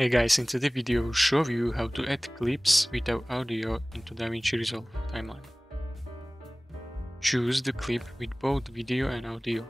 Hey guys, in today's video we'll show you how to add clips without audio into DaVinci Resolve timeline. Choose the clip with both video and audio.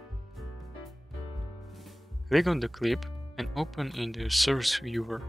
Click on the clip and open in the source viewer.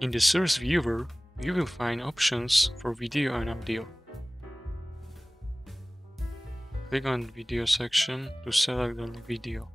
In the source viewer, you will find options for video and audio. Click on the video section to select only video.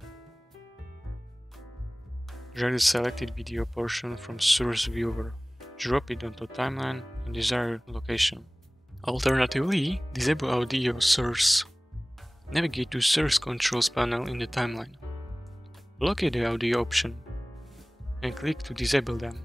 Drag the selected video portion from source viewer. Drop it onto timeline in desired location. Alternatively, disable audio source. Navigate to source controls panel in the timeline. Locate the audio option and click to disable them.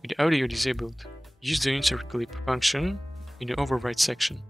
With audio disabled, use the insert clip function in the overwrite section.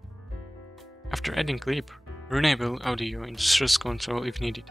After adding clip, re-enable audio in source control if needed.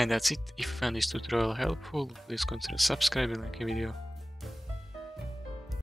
And that's it. If you found this tutorial helpful, please consider subscribing and liking video.